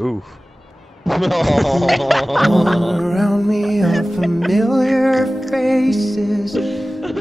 Oof. All around me are familiar faces,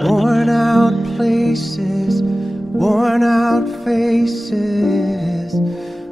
worn out places, worn out faces,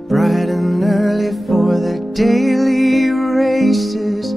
bright and early for their daily races,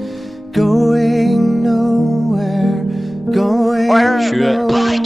going nowhere, going Shoot it. nowhere.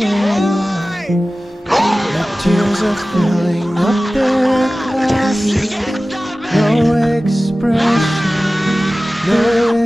The tears are filling up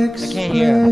No can't hear.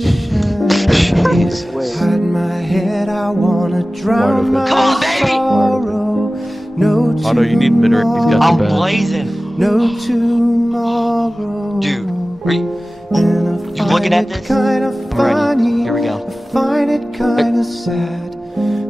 expression. Hide my head, I wanna drown my Come on, baby! sorrow. No Otto, you need Midrick. He's got the I'm bad. blazing. No tomorrow. Dude, are you, And I you looking at find it this? Kinda I'm ready. funny. Here we go. I find it kinda sad.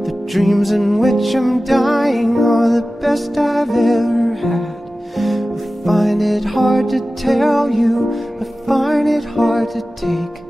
The dreams in which I'm dying are the best I've ever had. I find it hard to tell you, I find it hard hard to take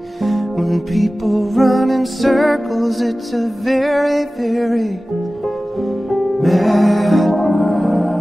when people run in circles. It's a very, very mad world.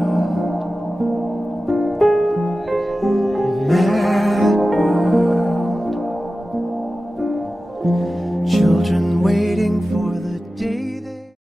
Mad world.